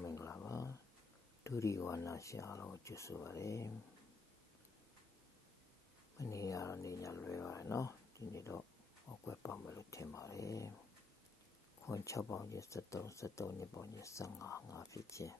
မင်္ဂလာပါဒုတိယဝါနာရှင်အားလုံးကျေးဇူးပါတယ်မနေ့ကတော့နေညလွဲပါတယ်နော်ဒီနေ့တော့ဟောကွက်ပါမယ်လို့ထင်ပါတယ်ခွန်6ပေါင်းချင်း73 73နှစ်ပေါင်းချင်း15ငါဖြစ်ခြင်း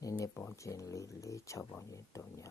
နည်းနည်းပေါင်းချင်း4 4 6ပေါင်းချင်း3ည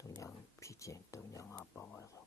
3ညဖြစ်ခြင်း3ည5ပေါင်းပါဆို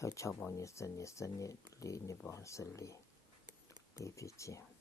6 6ပေါင်းချင်း7နှစ်7နှစ်4နှစ်ပေါင်း14 4ဖြစ်ခြင်း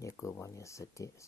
ညကိုပေါင်းချင်း7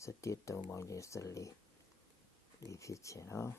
7 3ပေါင်းချင်း14 4ဖြစ်ခြင်းနော်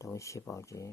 3ရှိပေါင်းချင်း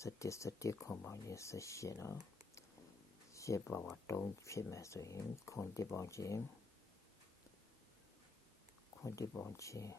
17 17ခွန်ပေါင်းချင်း18နော်ရှစ်ပေါင်းက3ဖြစ်မယ်ဆိုရင်ခွန်တစ်ပေါင်းချင်းခွန်တစ်ပေါင်းချင်း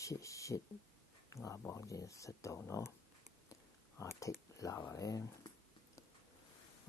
ရှစ်ရှစ်ငါပေါင်းချင်း73နော်အားထိတ်လာပါတယ်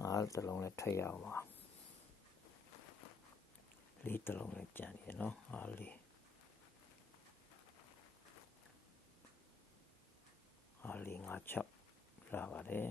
အားတစ်လုံးနဲ့ထိတ်ရအောင်ပါ လေးတစ်လုံးနဲ့ကြံရနော်အားလေးအားလေးငါ6လာပါတယ်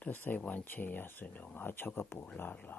တစ်စိတ်ဝမ်းချေရဆိုတော့ငါ6ကပူလာလာ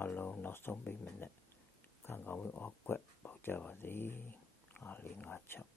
အလုံးနောက်ဆုံးပိတ်မနဲ့ကံကောင်းဝေးအောက်ကွက်ပေါက်ကြပါစေအားလေးငါ6